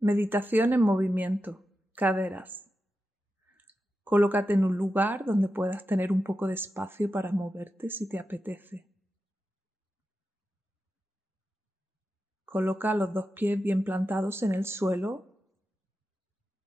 Meditación en movimiento, caderas. Colócate en un lugar donde puedas tener un poco de espacio para moverte si te apetece. Coloca los dos pies bien plantados en el suelo,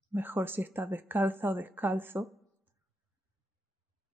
mejor si estás descalza o descalzo,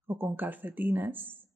o con calcetines,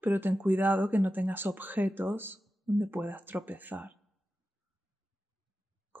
pero ten cuidado que no tengas objetos donde puedas tropezar.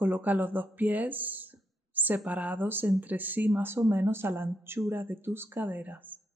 Coloca los dos pies separados entre sí más o menos a la anchura de tus caderas.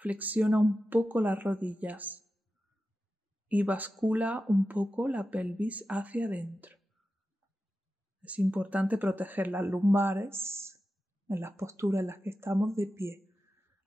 Flexiona un poco las rodillas y bascula un poco la pelvis hacia adentro. Es importante proteger las lumbares en las posturas en las que estamos de pie.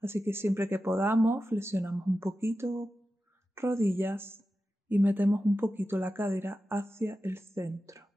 Así que siempre que podamos, flexionamos un poquito rodillas y metemos un poquito la cadera hacia el centro.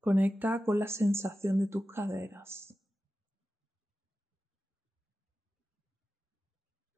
Conecta con la sensación de tus caderas.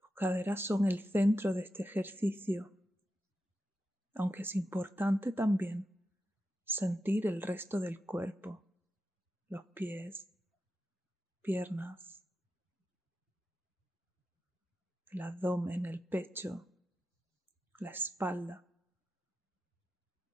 Tus caderas son el centro de este ejercicio, aunque es importante también sentir el resto del cuerpo, los pies, piernas, el abdomen, el pecho, la espalda,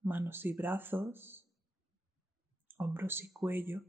manos y brazos, hombros y cuello,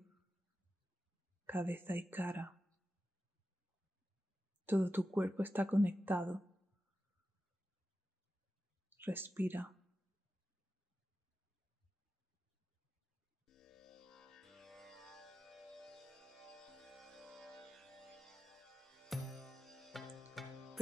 cabeza y cara. Todo tu cuerpo está conectado. Respira.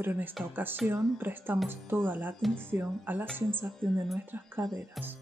Pero en esta ocasión prestamos toda la atención a la sensación de nuestras caderas.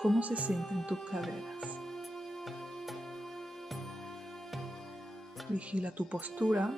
¿Cómo se sienten tus caderas? Vigila tu postura.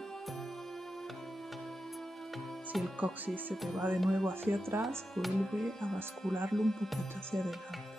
Si el coxis se te va de nuevo hacia atrás, vuelve a bascularlo un poquito hacia adelante.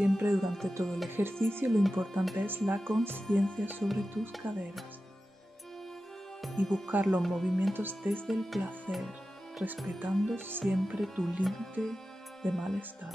Siempre durante todo el ejercicio lo importante es la conciencia sobre tus caderas y buscar los movimientos desde el placer, respetando siempre tu límite de malestar.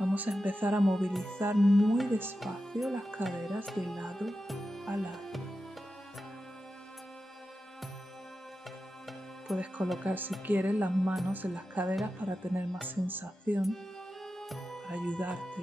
Vamos a empezar a movilizar muy despacio las caderas de lado a lado. Puedes colocar si quieres las manos en las caderas para tener más sensación, para ayudarte,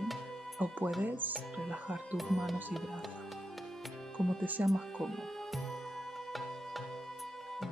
o puedes relajar tus manos y brazos, como te sea más cómodo.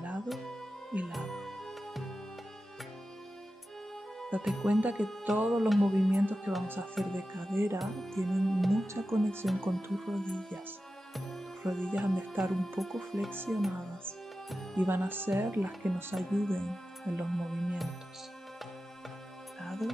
Lado y lado. Date cuenta que todos los movimientos que vamos a hacer de cadera tienen mucha conexión con tus rodillas. Tus rodillas han de estar un poco flexionadas y van a ser las que nos ayuden en los movimientos, lado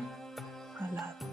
a lado,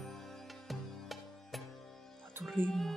a tu ritmo,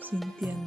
sintiendo.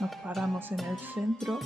Nos paramos en el centro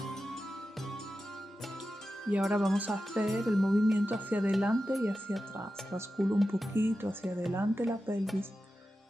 y ahora vamos a hacer el movimiento hacia adelante y hacia atrás. Basculo un poquito hacia adelante la pelvis,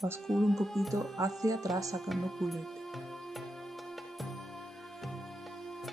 basculo un poquito hacia atrás sacando culete.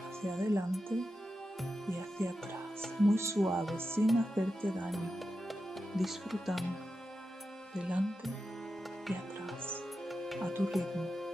Hacia adelante y hacia atrás, muy suave, sin hacerte daño, disfrutando delante y atrás, a tu ritmo.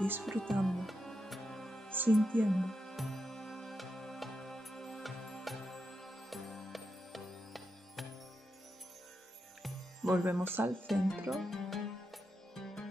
Disfrutando, sintiendo. Volvemos al centro,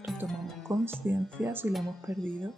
retomamos conciencia si la hemos perdido.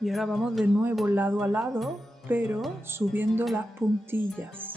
Y ahora vamos de nuevo lado a lado, pero subiendo las puntillas.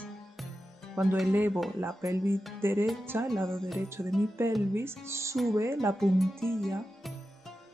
Cuando elevo la pelvis derecha, el lado derecho de mi pelvis, sube la puntilla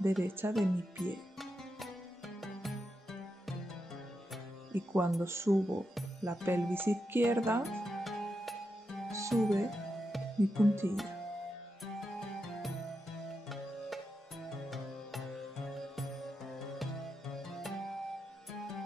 derecha de mi pie. Y cuando subo la pelvis izquierda, sube mi puntilla.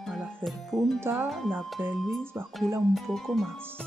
Al hacer punta, la pelvis bascula un poco más.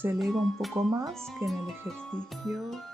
Se eleva un poco más que en el ejercicio.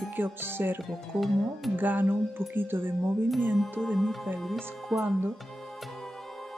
Así que observo cómo gano un poquito de movimiento de mi pelvis cuando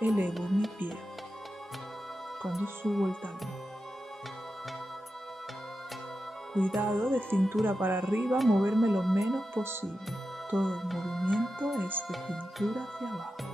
elevo mi pie cuando subo el talón. Cuidado de cintura para arriba, moverme lo menos posible. Todo movimiento es de cintura hacia abajo.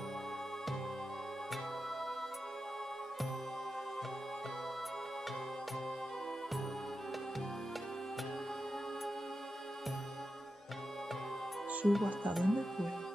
Subo hasta donde pueda.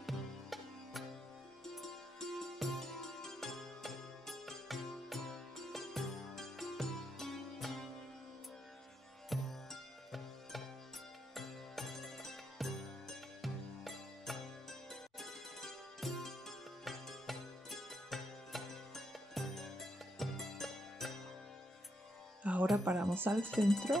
Ahora paramos al centro.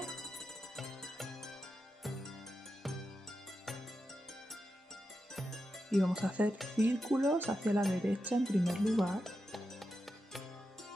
Y vamos a hacer círculos hacia la derecha en primer lugar.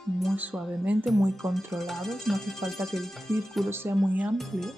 Muy suavemente, muy controlados. No hace falta que el círculo sea muy amplio.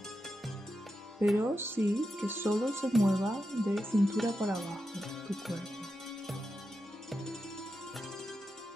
Pero sí que solo se mueva de cintura para abajo tu cuerpo.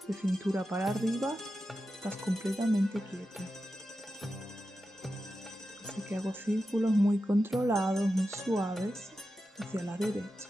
De cintura para arriba estás completamente quieto que hago círculos muy controlados, muy suaves hacia la derecha,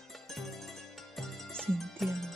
sintiendo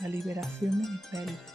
la liberación de mi pelvis.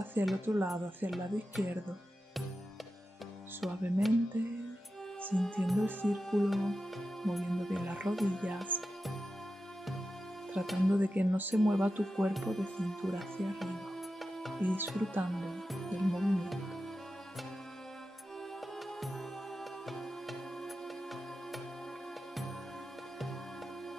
Hacia el otro lado, hacia el lado izquierdo. Suavemente, sintiendo el círculo, moviendo bien las rodillas, tratando de que no se mueva tu cuerpo de cintura hacia arriba y disfrutando del movimiento.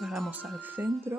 Vamos al centro.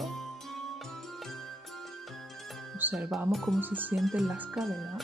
Observamos cómo se sienten las caderas.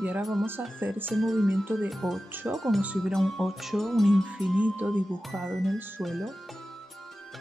Y ahora vamos a hacer ese movimiento de 8, como si hubiera un 8, un infinito dibujado en el suelo,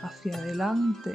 hacia adelante.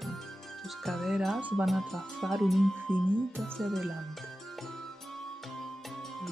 Tus caderas van a trazar un infinito hacia adelante.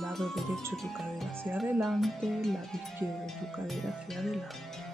lado derecho tu cadera hacia adelante, el lado izquierdo tu cadera hacia adelante.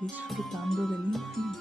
Disfrutando del infinito,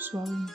suavemente.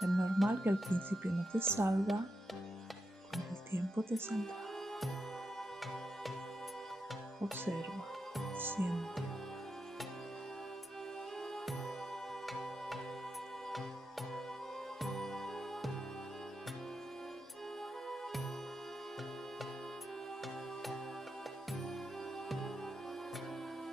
Es normal que al principio no te salga, con el tiempo te saldrá. Observa, siente.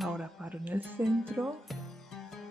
Ahora paro en el centro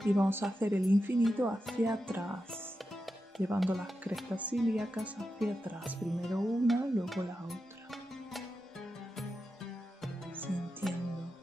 y vamos a hacer el infinito hacia atrás, llevando las crestas ilíacas hacia atrás. Primero una, luego la otra. Sintiendo,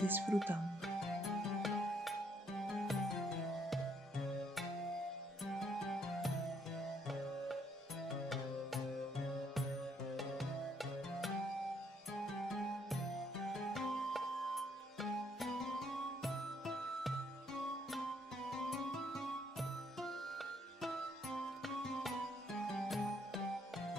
disfrutando.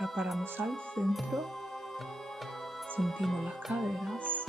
Ahora paramos al centro, sentimos las caderas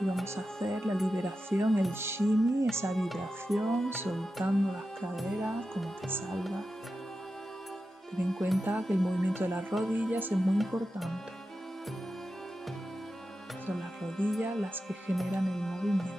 y vamos a hacer la liberación, el shimmy, esa vibración, soltando las caderas como te salga. Ten en cuenta que el movimiento de las rodillas es muy importante. Son las rodillas las que generan el movimiento.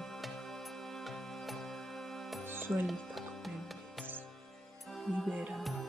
Suelta tu pelvis, libérala.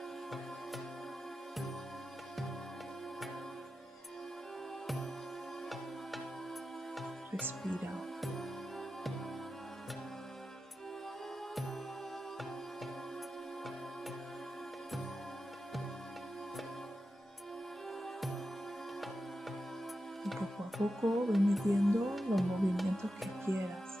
Y poco a poco ve metiendo los movimientos que quieras.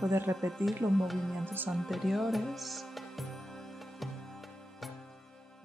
Puedes repetir los movimientos anteriores,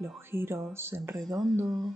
los giros en redondo,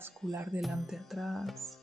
bascular delante atrás.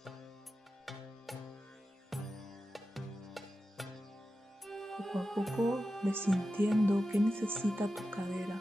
Poco a poco ve sintiendo qué necesita tu cadera.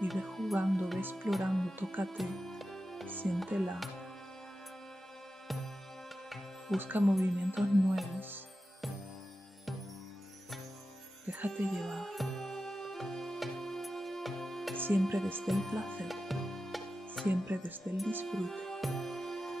Y ve jugando, ve explorando, tócate, siéntela. Busca movimientos nuevos. Déjate llevar siempre desde el placer, siempre desde el disfrute,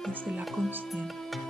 desde la conciencia.